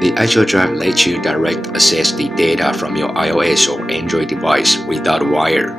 The iShow Drive lets you direct access the data from your iOS or Android device without wire.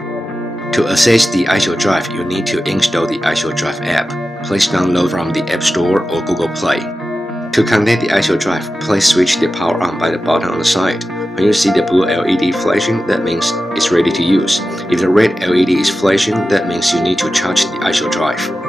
To access the iShow Drive, you need to install the iShow Drive app. Please download from the App Store or Google Play. To connect the iShow Drive, please switch the power on by the button on the side. When you see the blue LED flashing, that means it's ready to use. If the red LED is flashing, that means you need to charge the iShow Drive.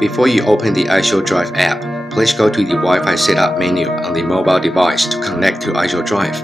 Before you open the iShow Drive app, please go to the Wi-Fi setup menu on the mobile device to connect to iShow Drive.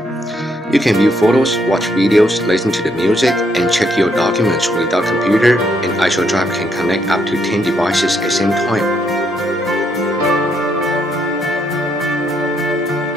You can view photos, watch videos, listen to the music, and check your documents without computer, and iShow Drive can connect up to 10 devices at the same time.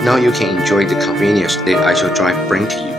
Now you can enjoy the convenience that iShow Drive brings to you.